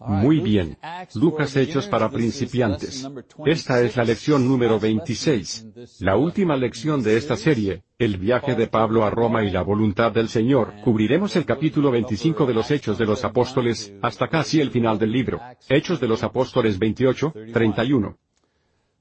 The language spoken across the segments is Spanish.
Muy bien. Lucas Hechos para principiantes. Esta es la lección número 26. La última lección de esta serie, el viaje de Pablo a Roma y la voluntad del Señor. Cubriremos el capítulo 25 de los Hechos de los Apóstoles, hasta casi el final del libro. Hechos de los Apóstoles 28, 31.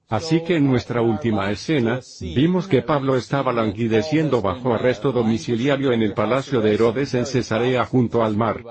Así que en nuestra última escena, vimos que Pablo estaba languideciendo bajo arresto domiciliario en el palacio de Herodes en Cesarea junto al mar.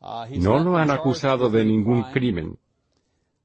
No lo han acusado de ningún crimen.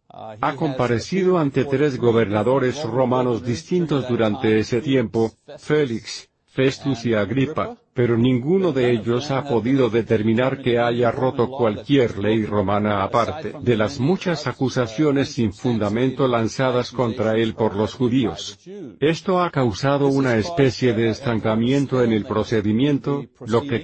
Ha comparecido ante tres gobernadores romanos distintos durante ese tiempo, Félix, Festus y Agripa, pero ninguno de ellos ha podido determinar que haya roto cualquier ley romana aparte de las muchas acusaciones sin fundamento lanzadas contra él por los judíos. Esto ha causado una especie de estancamiento en el procedimiento, lo que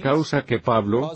causa que Pablo,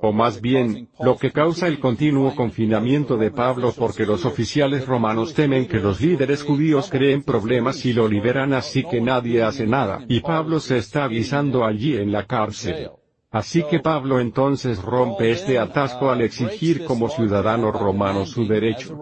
o más bien, lo que causa el continuo confinamiento de Pablo porque los oficiales romanos temen que los líderes judíos creen problemas y lo liberan así que nadie hace nada, y Pablo se está avisando allí en la cárcel. Así que Pablo entonces rompe este atasco al exigir como ciudadano romano su derecho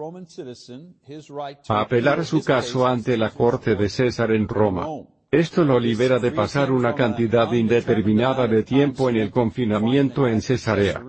a apelar su caso ante la corte de César en Roma. Esto lo libera de pasar una cantidad indeterminada de tiempo en el confinamiento en Cesarea.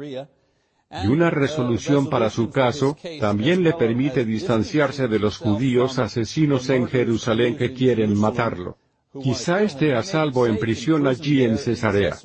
Y una resolución para su caso, también le permite distanciarse de los judíos asesinos en Jerusalén que quieren matarlo. Quizá esté a salvo en prisión allí en Cesarea.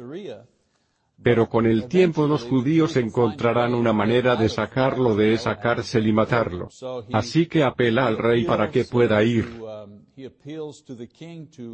Pero con el tiempo los judíos encontrarán una manera de sacarlo de esa cárcel y matarlo. Así que apela al rey para que pueda ir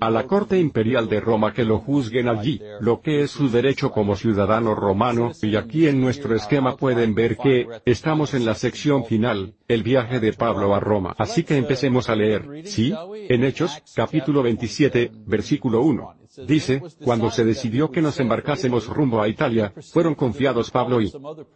a la corte imperial de Roma que lo juzguen allí, lo que es su derecho como ciudadano romano, y aquí en nuestro esquema pueden ver que, estamos en la sección final, el viaje de Pablo a Roma. Así que empecemos a leer, ¿sí? En Hechos, capítulo 27, versículo 1. Dice, cuando se decidió que nos embarcásemos rumbo a Italia, fueron confiados Pablo y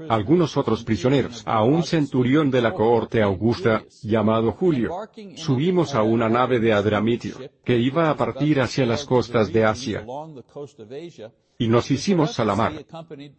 algunos otros prisioneros a un centurión de la cohorte augusta, llamado Julio. Subimos a una nave de Adramitio, que iba a partir hacia las costas de Asia. Y nos hicimos a la mar.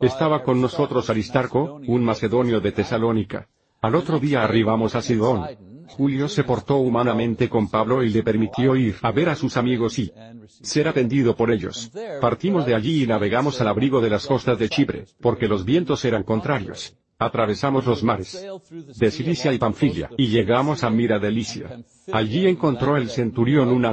Estaba con nosotros Aristarco, un macedonio de Tesalónica. Al otro día arribamos a Sidón. Julio se portó humanamente con Pablo y le permitió ir a ver a sus amigos y ser atendido por ellos. Partimos de allí y navegamos al abrigo de las costas de Chipre, porque los vientos eran contrarios. Atravesamos los mares de Cilicia y Panfilia, y llegamos a Mira de Licia. Allí encontró el centurión una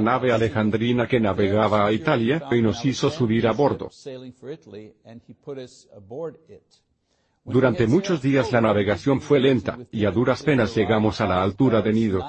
nave alejandrina que navegaba a Italia, y nos hizo subir a bordo. Durante muchos días la navegación fue lenta, y a duras penas llegamos a la altura de Nido.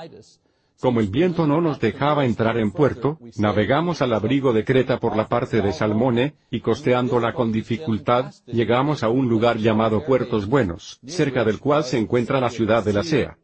Como el viento no nos dejaba entrar en puerto, navegamos al abrigo de Creta por la parte de Salmone, y costeándola con dificultad, llegamos a un lugar llamado Puertos Buenos, cerca del cual se encuentra la ciudad de la Sea.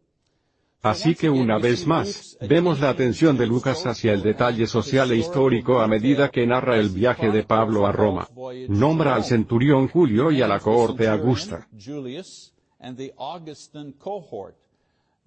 Así que una vez más, vemos la atención de Lucas hacia el detalle social e histórico a medida que narra el viaje de Pablo a Roma. Nombra al centurión Julio y a la cohorte Augusta.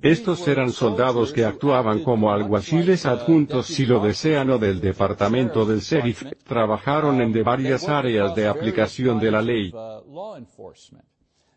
Estos eran soldados que actuaban como alguaciles adjuntos si lo desean o del departamento del sheriff, trabajaron en de varias áreas de aplicación de la ley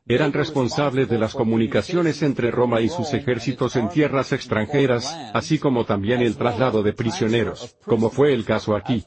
eran responsables de las comunicaciones entre Roma y sus ejércitos en tierras extranjeras, así como también el traslado de prisioneros, como fue el caso aquí.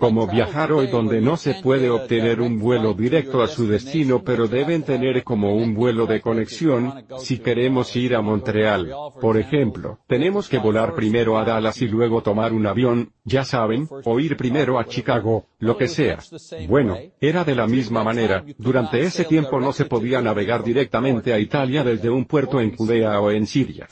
Como viajar hoy donde no se puede obtener un vuelo directo a su destino pero deben tener como un vuelo de conexión, si queremos ir a Montreal, por ejemplo, tenemos que volar primero a Dallas y luego tomar un avión, ya saben, o ir primero a Chicago, lo que sea. Bueno, era de la misma manera, durante ese tiempo no se podía navegar directamente a Italia desde un puerto en Judea o en Siria.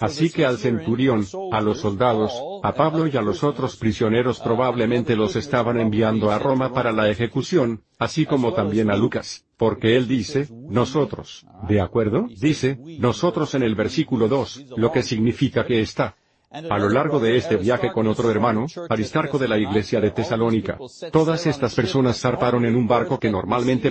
Así que al centurión, a los soldados, a Pablo y a los otros prisioneros probablemente los estaban enviando a Roma para la ejecución, así como también a Lucas, porque él dice, nosotros, ¿de acuerdo? Dice, nosotros en el versículo 2, lo que significa que está. A lo largo de este viaje con otro hermano, Aristarco de la iglesia de Tesalónica, todas estas personas zarparon en un barco que normalmente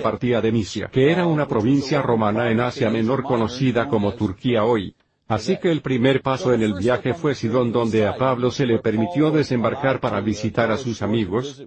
partía de Misia, que era una provincia romana en Asia Menor conocida como Turquía hoy, Así que el primer paso en el viaje fue Sidón donde a Pablo se le permitió desembarcar para visitar a sus amigos,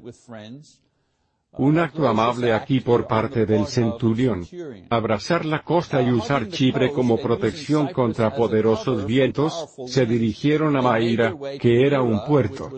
Un acto amable aquí por parte del centurión. Abrazar la costa y usar Chipre como protección contra poderosos vientos, se dirigieron a Maíra, que era un puerto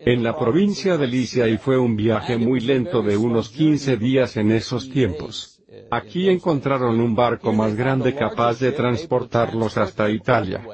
en la provincia de Licia y fue un viaje muy lento de unos 15 días en esos tiempos. Aquí encontraron un barco más grande capaz de transportarlos hasta Italia.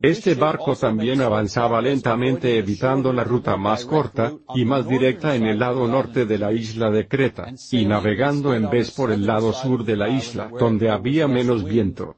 Este barco también avanzaba lentamente evitando la ruta más corta, y más directa en el lado norte de la isla de Creta, y navegando en vez por el lado sur de la isla, donde había menos viento.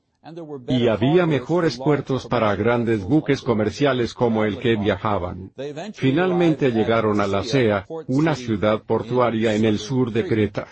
Y había mejores puertos para grandes buques comerciales como el que viajaban. Finalmente llegaron a la Sea, una ciudad portuaria en el sur de Creta.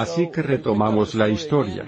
Así que retomamos la historia.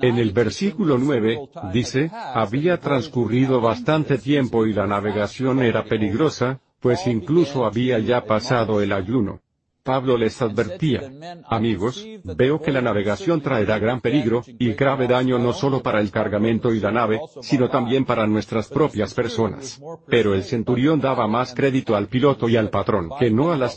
En el versículo 9, dice, había transcurrido bastante tiempo y la navegación era peligrosa, pues incluso había ya pasado el ayuno. Pablo les advertía, amigos, veo que la navegación traerá gran peligro, y grave daño no solo para el cargamento y la nave, sino también para nuestras propias personas. Pero el centurión daba más crédito al piloto y al patrón que no a las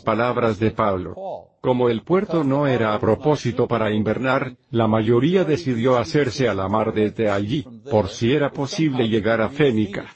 palabras de Pablo. Como el puerto no era a propósito para invernar, la mayoría decidió hacerse a la mar desde allí, por si era posible llegar a Fénica,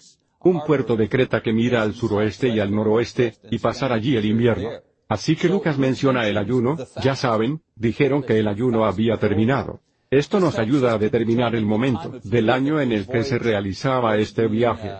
un puerto de Creta que mira al suroeste y al noroeste, y pasar allí el invierno. Así que Lucas menciona el ayuno, ya saben, dijeron que el ayuno había terminado. Esto nos ayuda a determinar el momento del año en el que se realizaba este viaje.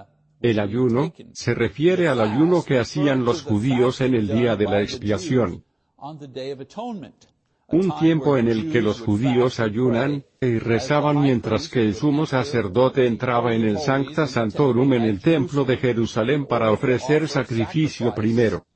El ayuno, se refiere al ayuno que hacían los judíos en el día de la expiación. Un tiempo en el que los judíos ayunan, y rezaban mientras que el sumo sacerdote entraba en el Sancta Santorum en el templo de Jerusalén para ofrecer sacrificio primero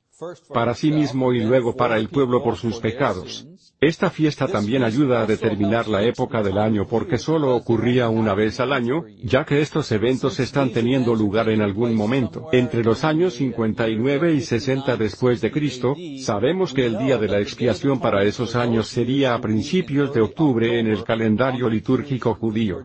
para sí mismo y luego para el pueblo por sus pecados. Esta fiesta también ayuda a determinar la época del año porque solo ocurría una vez al año, ya que estos eventos están teniendo lugar en algún momento. Entre los años 59 y 60 después de Cristo, sabemos que el día de la expiación para esos años sería a principios de octubre en el calendario litúrgico judío.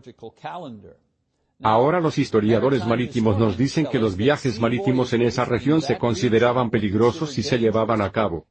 Ahora los historiadores marítimos nos dicen que los viajes marítimos en esa región se consideraban peligrosos si se llevaban a cabo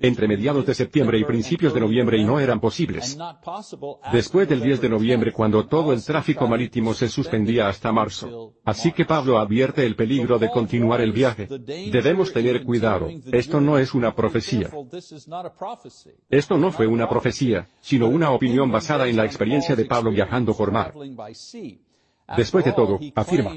entre mediados de septiembre y principios de noviembre y no eran posibles. Después del 10 de noviembre cuando todo el tráfico marítimo se suspendía hasta marzo. Así que Pablo advierte el peligro de continuar el viaje. Debemos tener cuidado, esto no es una profecía. Esto no fue una profecía, sino una opinión basada en la experiencia de Pablo viajando por mar. Después de todo, afirma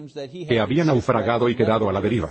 que había naufragado y quedado a la deriva.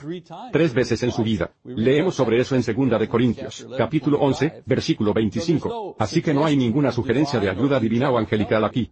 Tres veces en su vida. Leemos sobre eso en 2 de Corintios, capítulo 11, versículo 25. Así que no hay ninguna sugerencia de ayuda divina o angelical aquí.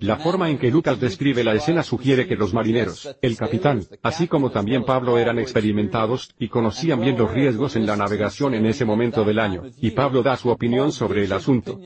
La forma en que Lucas describe la escena sugiere que los marineros, el capitán, así como también Pablo eran experimentados, y conocían bien los riesgos en la navegación en ese momento del año, y Pablo da su opinión sobre el asunto.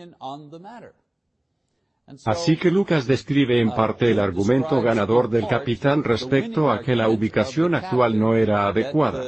Así que Lucas describe en parte el argumento ganador del capitán respecto a que la ubicación actual no era adecuada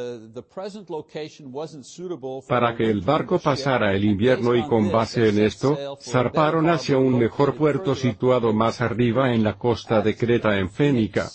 para que el barco pasara el invierno y con base en esto, zarparon hacia un mejor puerto situado más arriba en la costa de Creta en Fénica.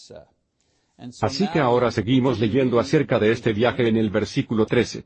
Así que ahora seguimos leyendo acerca de este viaje en el versículo 13.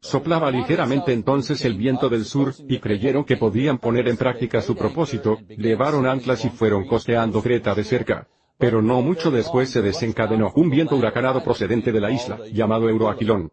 Soplaba ligeramente entonces el viento del sur, y creyeron que podían poner en práctica su propósito, llevaron anclas y fueron costeando Creta de cerca. Pero no mucho después se desencadenó un viento huracanado procedente de la isla, llamado Euroaquilón.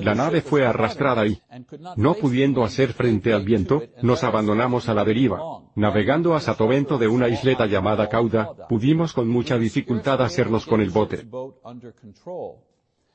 La nave fue arrastrada y, no pudiendo hacer frente al viento, nos abandonamos a la deriva. Navegando a Satovento de una isleta llamada Cauda, pudimos con mucha dificultad hacernos con el bote.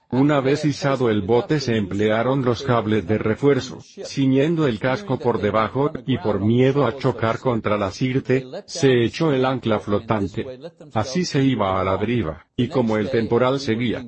Una vez izado el bote se emplearon los cables de refuerzo, ciñendo el casco por debajo, y por miedo a chocar contra la sirte, se echó el ancla flotante. Así se iba a la deriva, y como el temporal seguía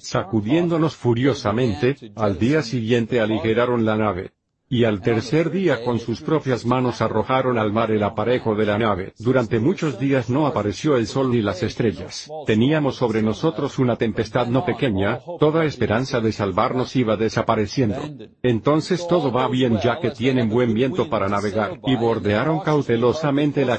sacudiéndonos furiosamente, al día siguiente aligeraron la nave y al tercer día con sus propias manos arrojaron al mar el aparejo de la nave. Durante muchos días no apareció el sol ni las estrellas. Teníamos sobre nosotros una tempestad no pequeña, toda esperanza de salvarnos iba desapareciendo. Entonces todo va bien ya que tienen buen viento para navegar, y bordearon cautelosamente la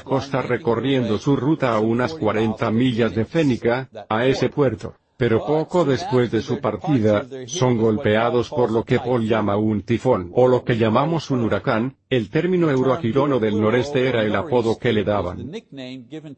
costa recorriendo su ruta a unas 40 millas de Fénica, a ese puerto. Pero poco después de su partida, son golpeados por lo que Paul llama un tifón, o lo que llamamos un huracán, el término euroaquilono del noreste era el apodo que le daban.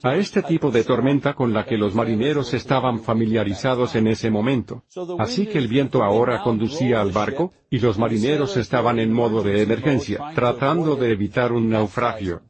a este tipo de tormenta con la que los marineros estaban familiarizados en ese momento. Así que el viento ahora conducía al barco, y los marineros estaban en modo de emergencia, tratando de evitar un naufragio.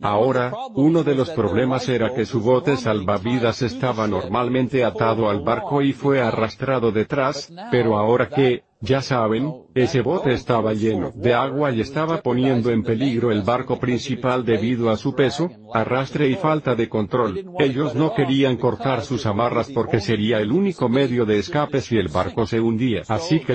Ahora, uno de los problemas era que su bote salvavidas estaba normalmente atado al barco y fue arrastrado detrás, pero ahora que, ya saben, ese bote estaba lleno de agua y estaba poniendo en peligro el barco principal debido a su peso, arrastre y falta de control. Ellos no querían cortar sus amarras porque sería el único medio de escape si el barco se hundía. Así que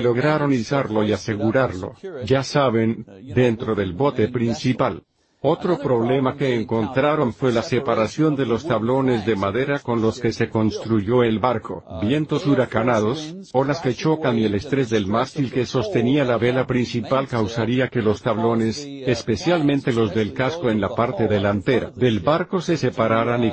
lograron izarlo y asegurarlo, ya saben, dentro del bote principal. Otro problema que encontraron fue la separación de los tablones de madera con los que se construyó el barco, vientos huracanados, olas que chocan y el estrés del mástil que sostenía la vela principal causaría que los tablones, especialmente los del casco en la parte delantera del barco se separaran y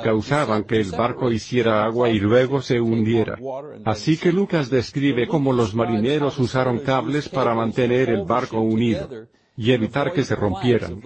causaban que el barco hiciera agua y luego se hundiera. Así que Lucas describe cómo los marineros usaron cables para mantener el barco unido y evitar que se rompieran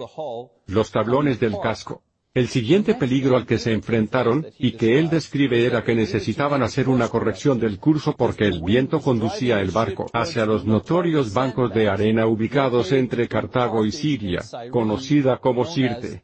los tablones del casco. El siguiente peligro al que se enfrentaron, y que él describe era que necesitaban hacer una corrección del curso porque el viento conducía el barco hacia los notorios bancos de arena ubicados entre Cartago y Siria, conocida como Sirte.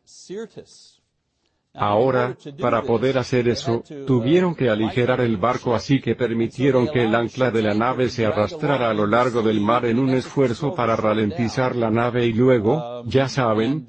Ahora, para poder hacer eso, tuvieron que aligerar el barco así que permitieron que el ancla de la nave se arrastrara a lo largo del mar en un esfuerzo para ralentizar la nave y luego, ya saben,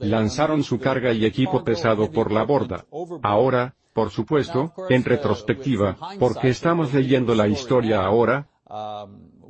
lanzaron su carga y equipo pesado por la borda. Ahora, por supuesto, en retrospectiva, porque estamos leyendo la historia ahora,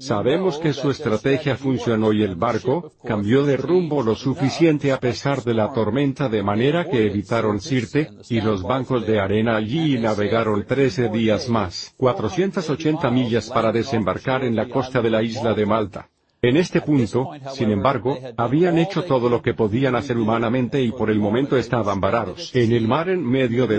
Sabemos que su estrategia funcionó y el barco, cambió de rumbo lo suficiente a pesar de la tormenta de manera que evitaron Sirte, y los bancos de arena allí y navegaron 13 días más, 480 millas para desembarcar en la costa de la isla de Malta. En este punto, sin embargo, habían hecho todo lo que podían hacer humanamente y por el momento estaban varados en el mar en medio de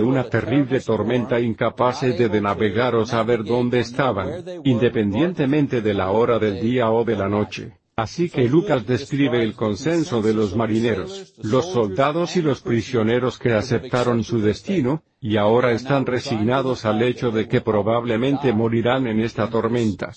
una terrible tormenta incapaces de, navegar o saber dónde estaban, independientemente de la hora del día o de la noche. Así que Lucas describe el consenso de los marineros, los soldados y los prisioneros que aceptaron su destino, y ahora están resignados al hecho de que probablemente morirán en esta tormenta.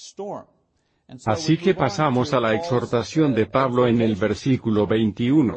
Así que pasamos a la exhortación de Pablo en el versículo 21.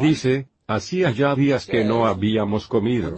Dice, Hacía ya días que no habíamos comido.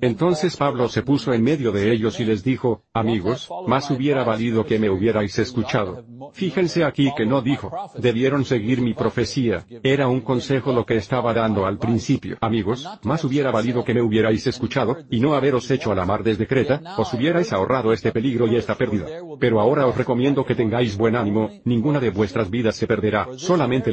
Entonces Pablo se puso en medio de ellos y les dijo, amigos, más hubiera valido que me hubierais escuchado. Fíjense aquí que no dijo, debieron seguir mi profecía, era un consejo lo que estaba dando al principio. Amigos, más hubiera valido que me hubierais escuchado, y no haberos hecho a la mar desde Creta, os hubierais ahorrado este peligro y esta pérdida. Pero ahora os recomiendo que tengáis buen ánimo, ninguna de vuestras vidas se perderá, solamente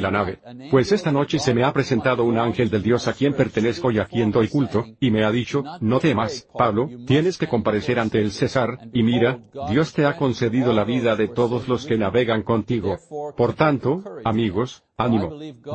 la nave. Pues esta noche noche se me ha presentado un ángel del Dios a quien pertenezco y a quien doy culto, y me ha dicho, no temas, Pablo, tienes que comparecer ante el César, y mira, Dios te ha concedido la vida de todos los que navegan contigo. Por tanto, amigos, ánimo.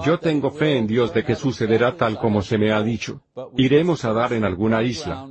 Yo tengo fe en Dios de que sucederá tal como se me ha dicho. Iremos a dar en alguna isla.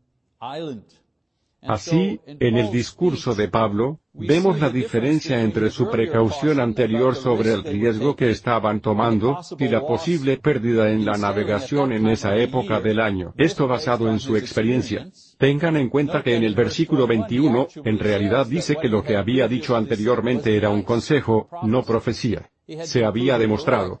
Así, en el discurso de Pablo, vemos la diferencia entre su precaución anterior sobre el riesgo que estaban tomando, y la posible pérdida en la navegación en esa época del año. Esto basado en su experiencia. Tengan en cuenta que en el versículo 21, en realidad dice que lo que había dicho anteriormente era un consejo, no profecía. Se había demostrado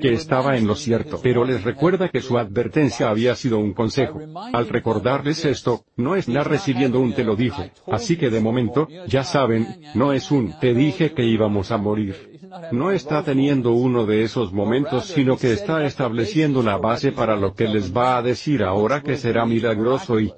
que estaba en lo cierto, pero les recuerda que su advertencia había sido un consejo. Al recordarles esto, no está recibiendo un te lo dije, así que de momento, ya saben, no es un te dije que íbamos a morir. No está teniendo uno de esos momentos sino que está estableciendo la base para lo que les va a decir ahora que será milagroso y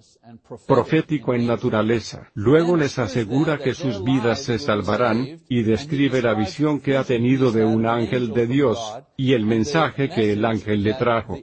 profético en naturaleza. Luego les asegura que sus vidas se salvarán, y describe la visión que ha tenido de un ángel de Dios, y el mensaje que el ángel le trajo.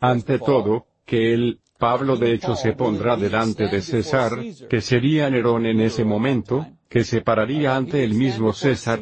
Ante todo, que él, Pablo de hecho se pondrá delante de César, que sería Nerón en ese momento, que se pararía ante el mismo César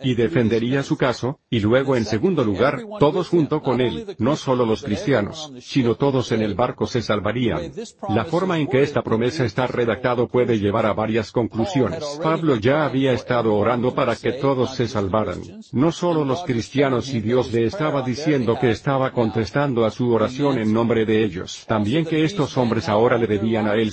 y defendería su caso, y luego en segundo lugar, todos junto con él, no solo los cristianos, sino todos en el barco se salvarían. La forma en que esta promesa está redactado puede llevar a varias conclusiones. Pablo ya había estado orando para que todos se salvaran. No solo los cristianos y Dios le estaba diciendo que estaba contestando a su oración en nombre de ellos. También que estos hombres ahora le debían a él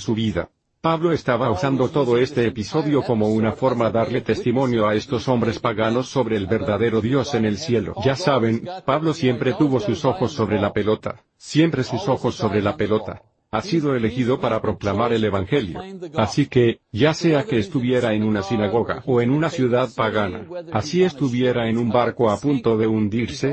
su vida. Pablo estaba usando todo este episodio como una forma de darle testimonio a estos hombres paganos sobre el verdadero Dios en el cielo. Ya saben, Pablo siempre tuvo sus ojos sobre la pelota, siempre sus ojos sobre la pelota. Ha sido elegido para proclamar el Evangelio. Así que, ya sea que estuviera en una sinagoga o en una ciudad pagana, así estuviera en un barco a punto de hundirse,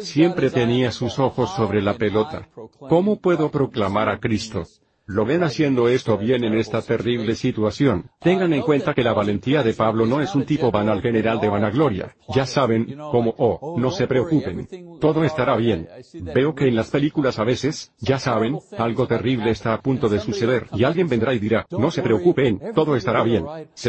siempre tenía sus ojos sobre la pelota. ¿Cómo puedo proclamar a Cristo? Lo ven haciendo esto bien en esta terrible situación. Tengan en cuenta que la valentía de Pablo no es un tipo banal general de vanagloria. Ya saben, como, oh, no se preocupen. Todo estará bien. Veo que en las películas a veces, ya saben, algo terrible está a punto de suceder, y alguien vendrá y dirá, no se preocupen, todo estará bien. Se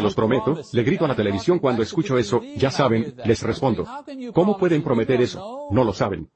los prometo, le grito a la televisión cuando escucho eso, ya saben, les respondo. ¿Cómo pueden prometer eso? No lo saben.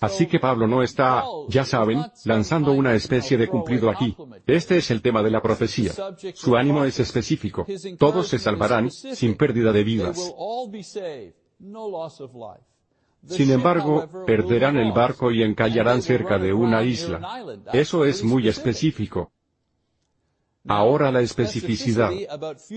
Así que Pablo no está, ya saben, lanzando una especie de cumplido aquí. Este es el tema de la profecía. Su ánimo es específico. Todos se salvarán, sin pérdida de vidas. Sin embargo, perderán el barco y encallarán cerca de una isla. Eso es muy específico. Ahora la especificidad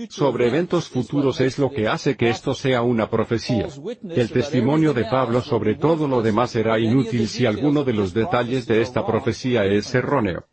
sobre eventos futuros es lo que hace que esto sea una profecía. El testimonio de Pablo sobre todo lo demás será inútil si alguno de los detalles de esta profecía es erróneo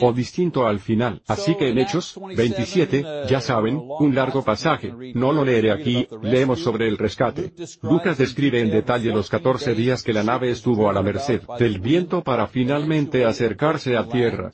o distinto al final. Así que en Hechos 27, ya saben, un largo pasaje, no lo leeré aquí, leemos sobre el rescate. Lucas describe en detalle los 14 días que la nave estuvo a la merced del viento para finalmente acercarse a tierra.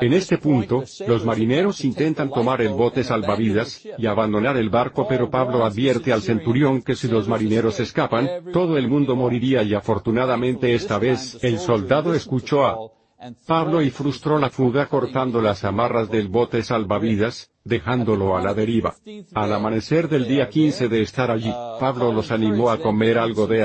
En este punto, los marineros intentan tomar el bote salvavidas, y abandonar el barco pero Pablo advierte al centurión que si los marineros escapan, todo el mundo moriría y afortunadamente esta vez, el soldado escuchó a Pablo y frustró la fuga cortando las amarras del bote salvavidas, dejándolo a la deriva. Al amanecer del día 15 de estar allí, Pablo los animó a comer algo de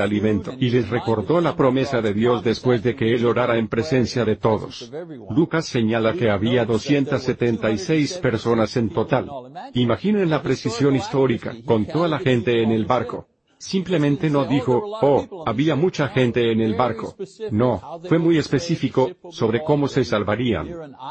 alimento, y les recordó la promesa de Dios después de que él orara en presencia de todos. Lucas señala que había 276 personas en total. Imaginen la precisión histórica, con toda la gente en el barco. Simplemente no dijo, oh, había mucha gente en el barco. No, fue muy específico, sobre cómo se salvarían.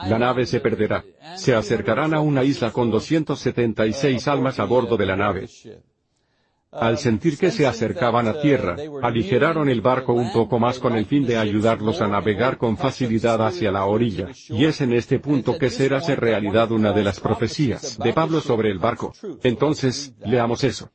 La nave se perderá. Se acercarán a una isla con 276 almas a bordo de la nave. Al sentir que se acercaban a tierra, aligeraron el barco un poco más con el fin de ayudarlos a navegar con facilidad hacia la orilla, y es en este punto que será ser realidad una de las profecías de Pablo sobre el barco. Entonces, leamos eso.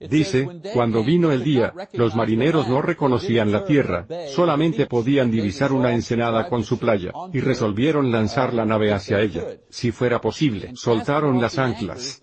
Dice, cuando vino el día, los marineros no reconocían la tierra, solamente podían divisar una ensenada con su playa, y resolvieron lanzar la nave hacia ella, si fuera posible. Soltaron las anclas,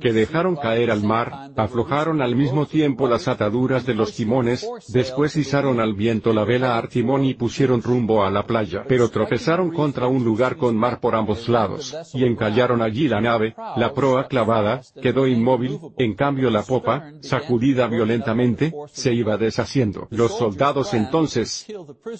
que dejaron caer al mar, aflojaron al mismo tiempo las ataduras de los timones, después izaron al viento la vela a timón y pusieron rumbo a la playa, pero tropezaron contra un lugar con mar por ambos lados, y encallaron allí la nave, la proa clavada, quedó inmóvil, en cambio la popa, sacudida violentamente, se iba deshaciendo. Los soldados entonces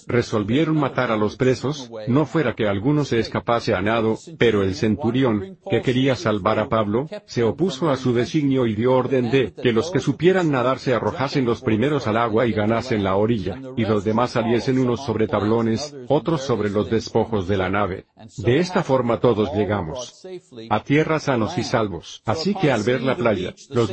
resolvieron matar a los presos, no fuera que alguno se escapase a nado, pero el centurión, que quería salvar a Pablo, se opuso a su designio y dio orden de que los que supieran nadar se arrojasen los primeros al agua y ganasen la orilla, y los demás saliesen unos sobre tablones, otros sobre los despojos de la nave. De esta forma todos llegamos a tierra sanos y salvos. Así que al ver la playa, los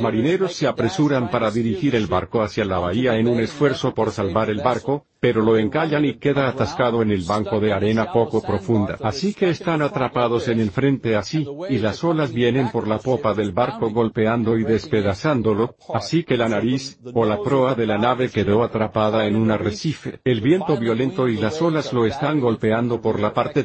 marineros se apresuran para dirigir el barco hacia la bahía en un esfuerzo por salvar el barco, pero lo encallan y queda atascado en el banco de arena poco profunda. Así que están atrapados en el frente así, y las olas vienen por la popa del barco golpeando y despedazándolo, así que la nariz, o la proa de la nave quedó atrapada en un arrecife. El viento violento y las olas lo están golpeando por la parte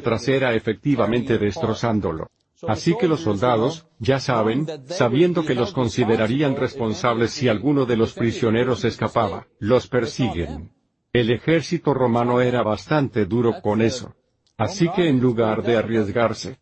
trasera efectivamente destrozándolo. Así que los soldados, ya saben, sabiendo que los considerarían responsables si alguno de los prisioneros escapaba, los persiguen. El ejército romano era bastante duro con eso. Así que en lugar de arriesgarse,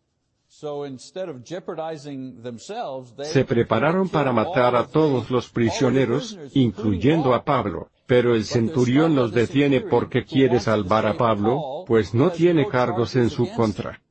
Se prepararon para matar a todos los prisioneros, incluyendo a Pablo, pero el centurión los detiene porque quiere salvar a Pablo, pues no tiene cargos en su contra.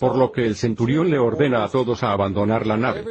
Por lo que el centurión le ordena a todos a abandonar la nave.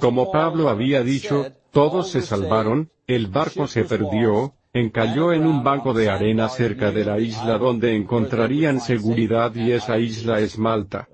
Como Pablo había dicho, todos se salvaron, el barco se perdió, encalló en un banco de arena cerca de la isla donde encontrarían seguridad y esa isla es Malta.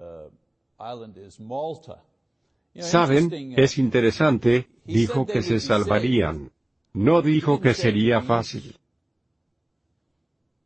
Saben, es interesante, dijo que se salvarían. No dijo que sería fácil.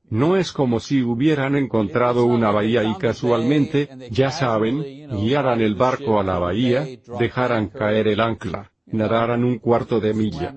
No es como si hubieran encontrado una bahía y casualmente, ya saben, guiaran el barco a la bahía, dejaran caer el ancla, nadaran un cuarto de milla.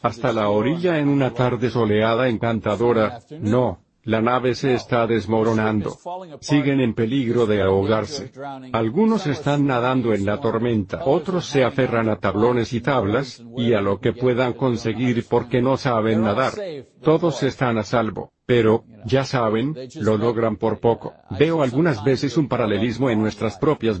Hasta la orilla en una tarde soleada encantadora, no, la nave se está desmoronando. Siguen en peligro de ahogarse. Algunos están nadando en la tormenta, otros se aferran a tablones y tablas, y a lo que puedan conseguir porque no saben nadar. Todos están a salvo. Pero, ya saben, lo logran por poco. Veo algunas veces un paralelismo en nuestras propias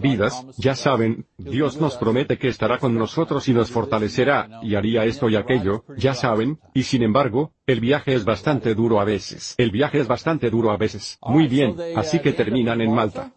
vidas, ya saben, Dios nos promete que estará con nosotros y nos fortalecerá, y haría esto y aquello, ya saben, y sin embargo, el viaje es bastante duro a veces. El viaje es bastante duro a veces. Muy bien, así que terminan en Malta.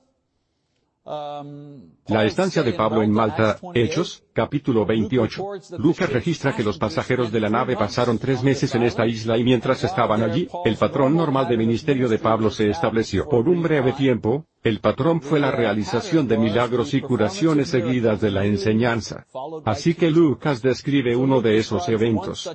La estancia de Pablo en Malta, Hechos, capítulo 28. Lucas registra que los pasajeros de la nave pasaron tres meses en esta isla y mientras estaban allí, el patrón normal de ministerio de Pablo se estableció. Por un breve tiempo, el patrón fue la realización de milagros y curaciones seguidas de la enseñanza. Así que Lucas describe uno de esos eventos.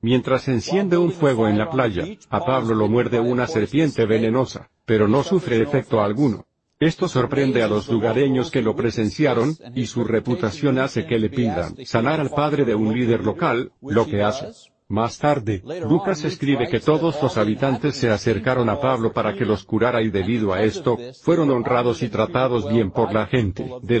Mientras enciende un fuego en la playa, a Pablo lo muerde una serpiente venenosa, pero no sufre efecto alguno. Esto sorprende a los lugareños que lo presenciaron, y su reputación hace que le pidan sanar al padre de un líder local, lo que hace. Más tarde, Lucas escribe que todos los habitantes se acercaron a Pablo para que los curara y debido a esto, fueron honrados y tratados bien por la gente de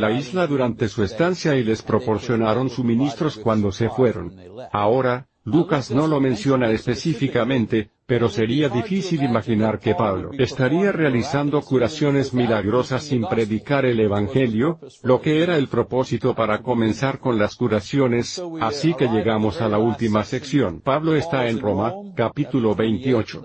la isla durante su estancia y les proporcionaron suministros cuando se fueron. Ahora, Lucas no lo menciona específicamente, pero sería difícil imaginar que Pablo estaría realizando curaciones milagrosas sin predicar el Evangelio, lo que era el propósito para comenzar con las curaciones, así que llegamos a la última sección. Pablo está en Roma, capítulo 28.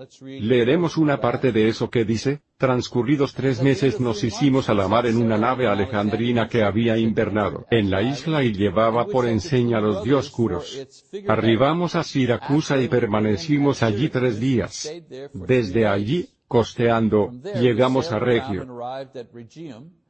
Leeremos una parte de eso que dice, Transcurridos tres meses nos hicimos a la mar en una nave alejandrina que había invernado en la isla y llevaba por enseña los dioscuros. Arribamos a Siracusa y permanecimos allí tres días. Desde allí, costeando, llegamos a Regio.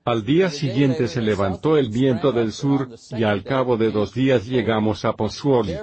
Al día siguiente se levantó el viento del sur, y al cabo de dos días llegamos a Pozzuoli.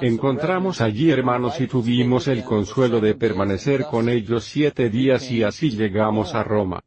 Encontramos allí hermanos y tuvimos el consuelo de permanecer con ellos siete días y así llegamos a Roma.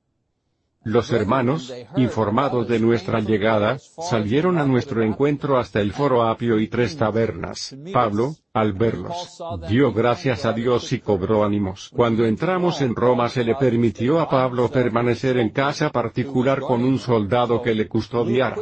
Los hermanos, informados de nuestra llegada, salieron a nuestro encuentro hasta el foro Apio y tres tabernas. Pablo, al verlos, dio gracias a Dios y cobró ánimos. Cuando entramos en Roma se le permitió a Pablo permanecer en casa particular con un soldado que le custodiara.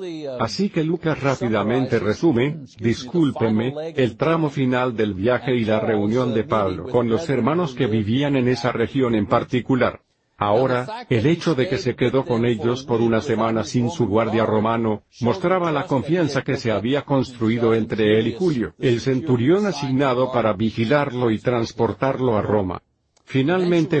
Así que Lucas rápidamente resume, discúlpeme, el tramo final del viaje y la reunión de Pablo con los hermanos que vivían en esa región en particular. Ahora, el hecho de que se quedó con ellos por una semana sin su guardia romano, mostraba la confianza que se había construido entre él y Julio, el centurión asignado para vigilarlo y transportarlo a Roma. Finalmente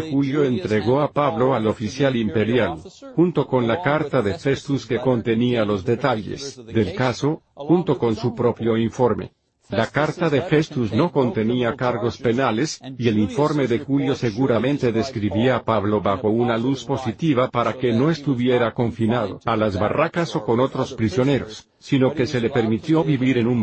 Julio entregó a Pablo al oficial imperial, junto con la carta de Festus que contenía los detalles del caso, junto con su propio informe. La carta de Festus no contenía cargos penales, y el informe de Julio seguramente describía a Pablo bajo una luz positiva para que no estuviera confinado a las barracas o con otros prisioneros, sino que se le permitió vivir en un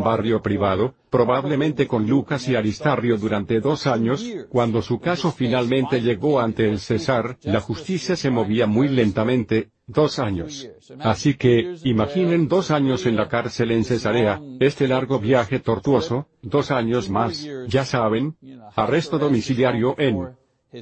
barrio privado, probablemente con Lucas y Aristarrio durante dos años, cuando su caso finalmente llegó ante el César, la justicia se movía muy lentamente, Dos años. Así que, imaginen dos años en la cárcel en Cesarea, este largo viaje tortuoso, dos años más, ya saben, arresto domiciliario en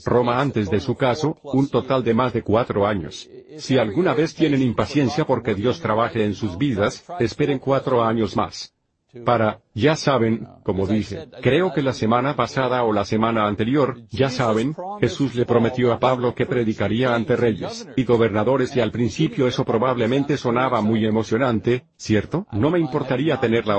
Roma antes de su caso, un total de más de cuatro años. Si alguna vez tienen impaciencia porque Dios trabaje en sus vidas, esperen cuatro años más. Para, ya saben, como dije, creo que la semana pasada o la semana anterior, ya saben, Jesús le prometió a Pablo que predicaría ante reyes y gobernadores y al principio eso probablemente sonaba muy emocionante, ¿cierto? No me importaría tener la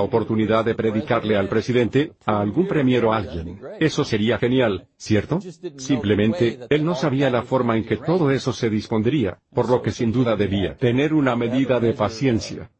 oportunidad de predicarle al presidente, a algún premier o alguien. Eso sería genial, ¿cierto? Simplemente, él no sabía la forma en que todo eso se dispondría, por lo que sin duda debía tener una medida de paciencia.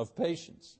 of patience.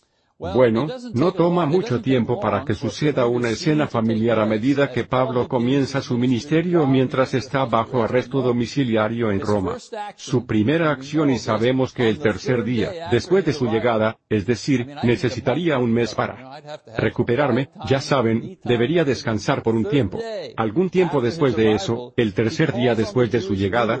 Bueno, no toma mucho tiempo para que suceda una escena familiar a medida que Pablo comienza su ministerio mientras está bajo arresto domiciliario en Roma. Su primera acción y sabemos que el tercer día, después de su llegada, es decir, necesitaría un mes para recuperarme, ya saben, debería descansar por un tiempo. Algún tiempo después de eso, el tercer día después de su llegada,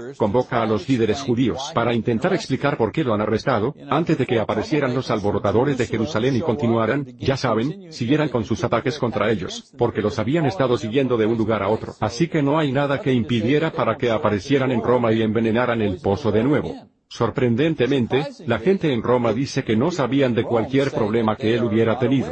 convoca a los líderes judíos para intentar explicar por qué lo han arrestado, antes de que aparecieran los alborotadores de Jerusalén y continuaran, ya saben, siguieran con sus ataques contra ellos, porque los habían estado siguiendo de un lugar a otro. Así que no hay nada que impidiera para que aparecieran en Roma y envenenaran el pozo de nuevo. Sorprendentemente, la gente en Roma dice que no sabían de cualquier problema que él hubiera tenido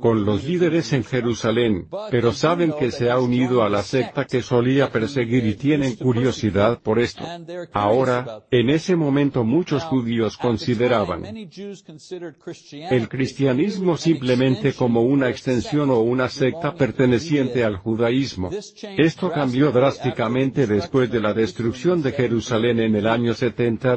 con los líderes en Jerusalén, pero saben que se ha unido a la secta que solía perseguir y tienen curiosidad por esto. Ahora, en ese momento muchos judíos consideraban el cristianismo simplemente como una extensión o una secta perteneciente al judaísmo. Esto cambió drásticamente después de la destrucción de Jerusalén en el año 70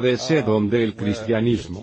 DC donde el cristianismo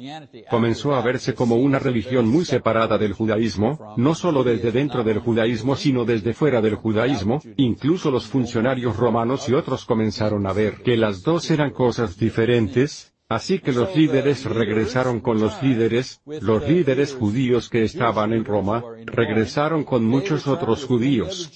comenzó a verse como una religión muy separada del judaísmo, no solo desde dentro del judaísmo sino desde fuera del judaísmo, incluso los funcionarios romanos y otros comenzaron a ver que las dos eran cosas diferentes, Así que los líderes regresaron con los líderes, los líderes judíos que estaban en Roma, regresaron con muchos otros judíos.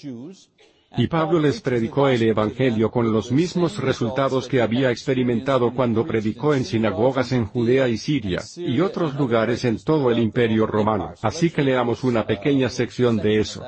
Y Pablo les predicó el Evangelio con los mismos resultados que había experimentado cuando predicó en sinagogas en Judea y Siria, y otros lugares en todo el imperio romano. Así que leamos una pequeña sección de eso.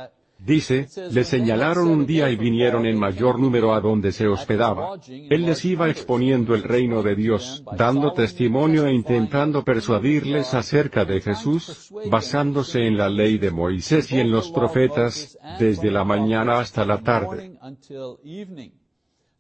Dice, le señalaron un día y vinieron en mayor número a donde se hospedaba. Él les iba exponiendo el reino de Dios, dando testimonio e intentando persuadirles acerca de Jesús, basándose en la ley de Moisés y en los profetas, desde la mañana hasta la tarde.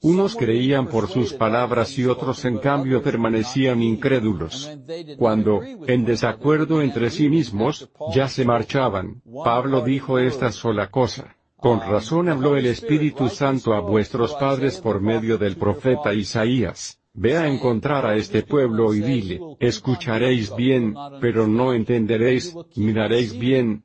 Unos creían por sus palabras y otros en cambio permanecían incrédulos. Cuando, en desacuerdo entre sí mismos, ya se marchaban, Pablo dijo esta sola cosa. Con razón habló el Espíritu Santo a vuestros padres por medio del profeta Isaías. Ve a encontrar a este pueblo y dile, escucharéis bien, pero no entenderéis, miraréis bien,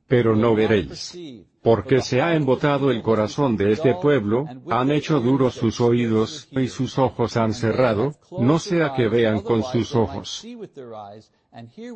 pero no veréis. Porque se ha embotado el corazón de este pueblo, han hecho duros sus oídos, y sus ojos han cerrado, no sea que vean con sus ojos,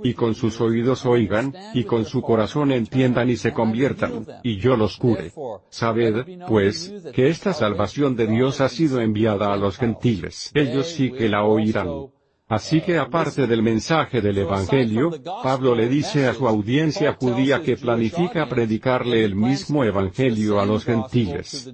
y con sus oídos oigan, y con su corazón entiendan y se conviertan, y yo los cure. Sabed, pues, que esta salvación de Dios ha sido enviada a los gentiles. Ellos sí que la oirán. Así que aparte del mensaje del Evangelio, Pablo le dice a su audiencia judía que planifica predicarle el mismo Evangelio a los gentiles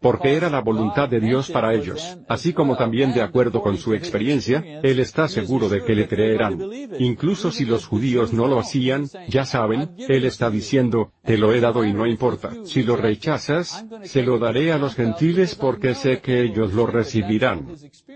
porque era la voluntad de Dios para ellos, así como también de acuerdo con su experiencia, él está seguro de que le creerán. Incluso si los judíos no lo hacían, ya saben, él está diciendo, te lo he dado y no importa. Si lo rechazas, se lo daré a los gentiles porque sé que ellos lo recibirán.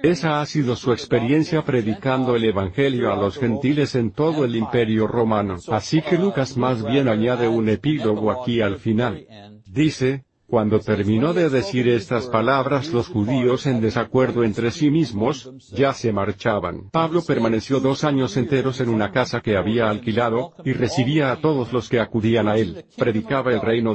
Esa ha sido su experiencia predicando el Evangelio a los gentiles en todo el imperio romano. Así que Lucas más bien añade un epílogo aquí al final. Dice, cuando terminó de decir estas palabras los judíos en desacuerdo entre sí mismos, ya se marchaban. Pablo permaneció dos años enteros en una casa que había alquilado, y recibía a todos los que acudían a él, predicaba el reino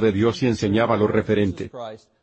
de Dios y enseñaba lo referente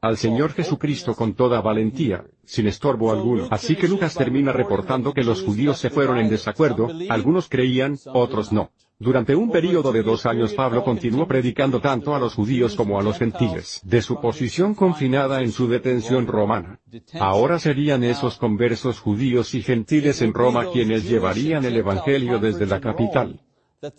al Señor Jesucristo con toda valentía, sin estorbo alguno. Así que Lucas termina reportando que los judíos se fueron en desacuerdo, algunos creían, otros no. Durante un período de dos años Pablo continuó predicando tanto a los judíos como a los gentiles, de su posición confinada en su detención romana. Ahora serían esos conversos judíos y gentiles en Roma quienes llevarían el Evangelio desde la capital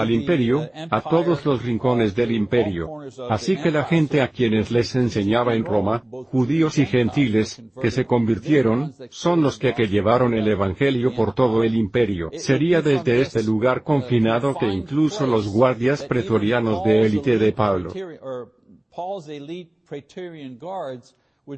al imperio, a todos los rincones del imperio. Así que la gente a quienes les enseñaba en Roma, judíos y gentiles, que se convirtieron, son los que, que llevaron el Evangelio por todo el imperio. Sería desde este lugar confinado que incluso los guardias pretorianos de élite de Pablo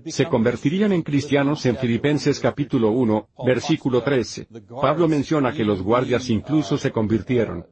se convertirían en cristianos en Filipenses capítulo 1, versículo 13. Pablo menciona que los guardias incluso se convirtieron.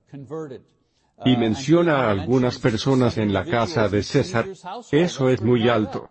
Y menciona a algunas personas en la casa de César. Eso es muy alto.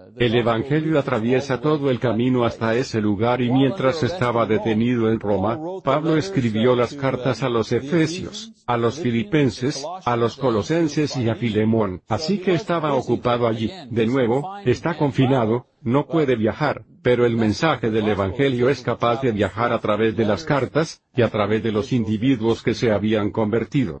El Evangelio atraviesa todo el camino hasta ese lugar y mientras estaba detenido en Roma, Pablo escribió las cartas a los Efesios, a los Filipenses, a los Colosenses y a Filemón, así que estaba ocupado allí. De nuevo, está confinado, no puede viajar, pero el mensaje del Evangelio es capaz de viajar a través de las cartas, y a través de los individuos que se habían convertido.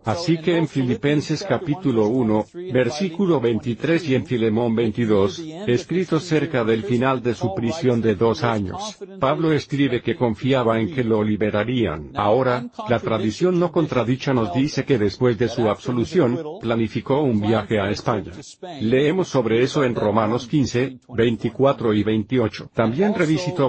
Así que en Filipenses capítulo 1, versículo 23 y en Filemón 22, escritos cerca del final de su prisión de dos años, Pablo escribe que confiaba en que lo liberarían. Ahora, la tradición no contradicha nos dice que después de su absolución, planificó un viaje a España. Leemos sobre eso en Romanos 15, 24 y 28. También revisitó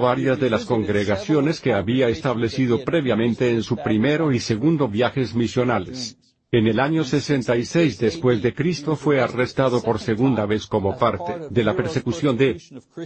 varias de las congregaciones que había establecido previamente en su primero y segundo viajes misionales. En el año 66 después de Cristo fue arrestado por segunda vez como parte de la persecución de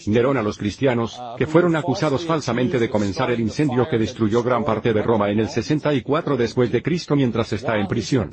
Nerón a los cristianos, que fueron acusados falsamente de comenzar el incendio que destruyó gran parte de Roma en el 64 después de Cristo mientras está en prisión.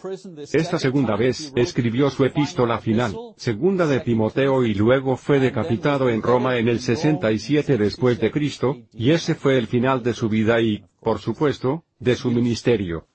Esta segunda vez escribió su epístola final, segunda de Timoteo y luego fue decapitado en Roma en el 67 después de Cristo, y ese fue el final de su vida y, por supuesto, de su ministerio.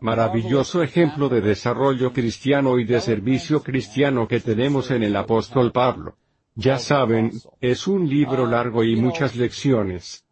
Maravilloso ejemplo de desarrollo cristiano y de servicio cristiano que tenemos en el apóstol Pablo. Ya saben, es un libro largo y muchas lecciones.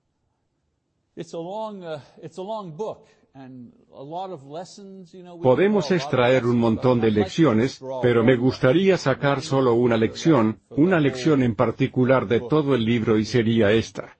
Podemos extraer un montón de lecciones, pero me gustaría sacar solo una lección, una lección en particular de todo el libro y sería esta.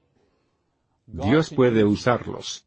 Dios puede usarlos.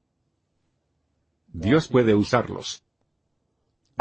Dios puede usarlos.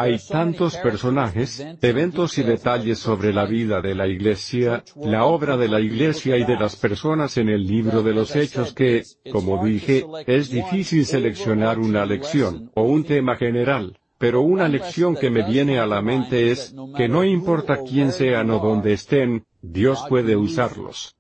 Hay tantos personajes, eventos y detalles sobre la vida de la Iglesia, la obra de la Iglesia y de las personas en el libro de los Hechos que, como dije, es difícil seleccionar una lección, o un tema general, pero una lección que me viene a la mente es, que no importa quién sean o dónde estén, Dios puede usarlos.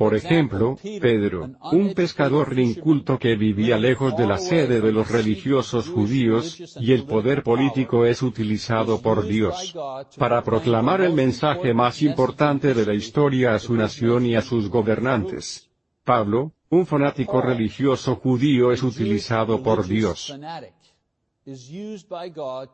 Por ejemplo, Pedro, un pescador inculto que vivía lejos de la sede de los religiosos judíos, y el poder político es utilizado por Dios para proclamar el mensaje más importante de la historia a su nación y a sus gobernantes. Pablo, un fanático religioso judío es utilizado por Dios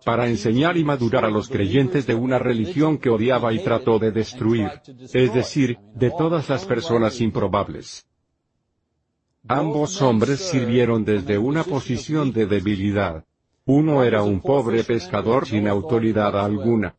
para enseñar y madurar a los creyentes de una religión que odiaba y trató de destruir, es decir, de todas las personas improbables. Ambos hombres sirvieron desde una posición de debilidad. Uno era un pobre pescador sin autoridad alguna.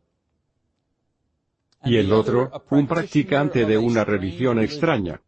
Y el otro, un practicante de una religión extraña.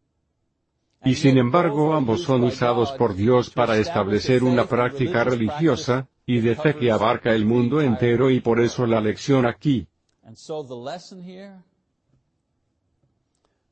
Y sin embargo ambos son usados por Dios para establecer una práctica religiosa, y de fe que abarca el mundo entero y por eso la lección aquí.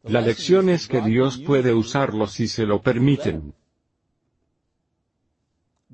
La lección es que Dios puede usarlos si se lo permiten.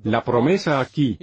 La promesa aquí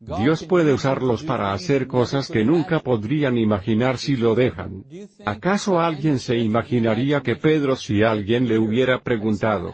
Dios puede usarlos para hacer cosas que nunca podrían imaginar si lo dejan. ¿Acaso alguien se imaginaría que Pedro si alguien le hubiera preguntado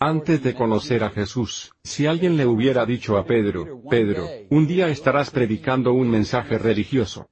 antes de conocer a Jesús, si alguien le hubiera dicho a Pedro, Pedro, un día estarás predicando un mensaje religioso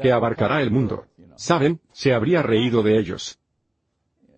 que abarcará el mundo? ¿Saben? Se habría reído de ellos.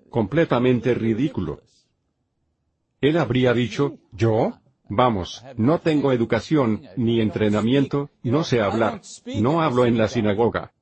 Completamente ridículo. Él habría dicho, ¿yo? Vamos, no tengo educación, ni entrenamiento, no sé hablar, no hablo en la sinagoga.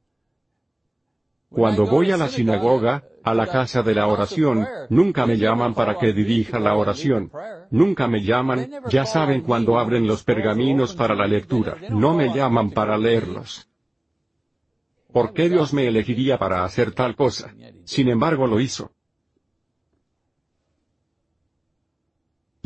Cuando voy a la sinagoga, a la casa de la oración, nunca me llaman para que dirija la oración. Nunca me llaman, ya saben cuando abren los pergaminos para la lectura, no me llaman para leerlos. ¿Por qué Dios me elegiría para hacer tal cosa? Sin embargo lo hizo.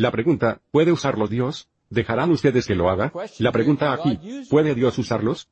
La pregunta, ¿puede usarlo Dios? ¿Dejarán ustedes que lo haga? La pregunta aquí, ¿puede Dios usarlos?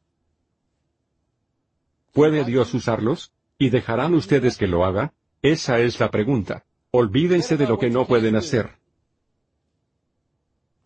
¿Puede Dios usarlos? ¿Y dejarán ustedes que lo haga? Esa es la pregunta. Olvídense de lo que no pueden hacer.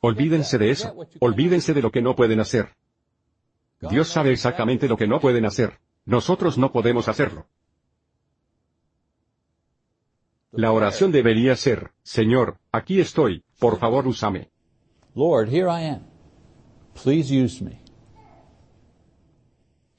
Olvídense de eso. Olvídense de lo que no pueden hacer. Dios sabe exactamente lo que no pueden hacer. Nosotros no podemos hacerlo. La oración debería ser, Señor, aquí estoy, por favor úsame. Lord, here I am. Please use me.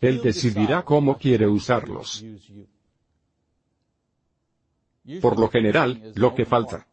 Él decidirá cómo quiere usarlos. Por lo general, lo que falta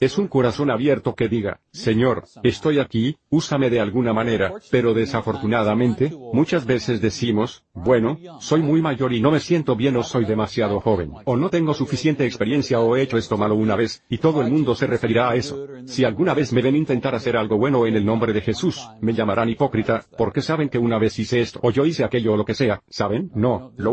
es un corazón abierto que diga, Señor, estoy aquí, úsame de alguna manera, pero desafortunadamente, muchas veces decimos, bueno, soy muy mayor y no me siento bien o soy demasiado joven, o no tengo suficiente experiencia o he hecho esto malo una vez, y todo el mundo se referirá a eso. Si alguna vez me ven intentar hacer algo bueno en el nombre de Jesús, me llamarán hipócrita, porque saben que una vez hice esto o yo hice aquello o lo que sea, ¿saben? No, lo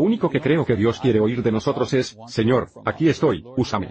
único que creo que Dios quiere oír de nosotros es, Señor, aquí estoy, úsame.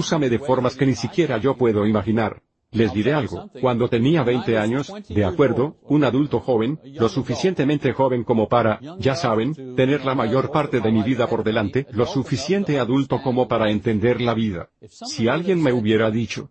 Úsame de formas que ni siquiera yo puedo imaginar. Les diré algo, cuando tenía 20 años, de acuerdo, un adulto joven, lo suficientemente joven como para, ya saben, tener la mayor parte de mi vida por delante, lo suficiente adulto como para entender la vida. Si alguien me hubiera dicho,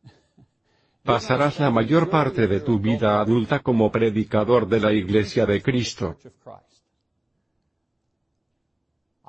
pasarás la mayor parte de tu vida adulta como predicador de la Iglesia de Cristo,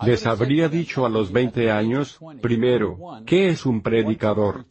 les habría dicho a los 20 años, primero, ¿qué es un predicador?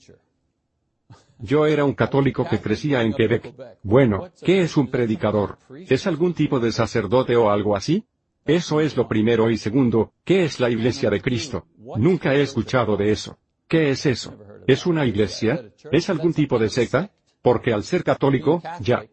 Yo era un católico que crecía en Quebec. Bueno, ¿qué es un predicador? ¿Es algún tipo de sacerdote o algo así? Eso es lo primero y segundo, ¿qué es la iglesia de Cristo? Nunca he escuchado de eso. ¿Qué es eso? ¿Es una iglesia? ¿Es algún tipo de secta? Porque al ser católico, ya,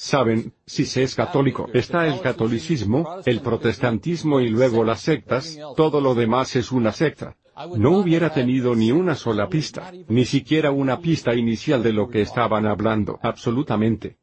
Saben, si se es católico, está el catolicismo, el protestantismo y luego las sectas, todo lo demás es una secta. No hubiera tenido ni una sola pista, ni siquiera una pista inicial de lo que estaban hablando, absolutamente.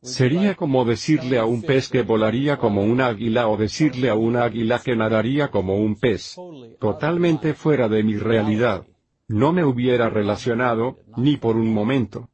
Sería como decirle a un pez que volaría como un águila o decirle a un águila que nadaría como un pez. Totalmente fuera de mi realidad. No me hubiera relacionado, ni por un momento.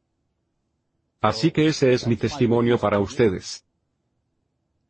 Así que ese es mi testimonio para ustedes.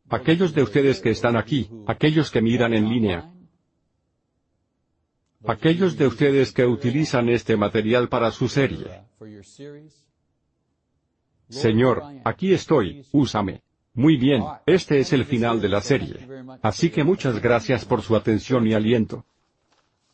Aquellos de ustedes que están aquí, aquellos que miran en línea, aquellos de ustedes que utilizan este material para su serie. Señor, aquí estoy, úsame. Muy bien, este es el final de la serie. Así que muchas gracias por su atención y aliento.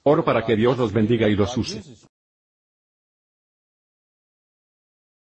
Oro para que Dios los bendiga y los use.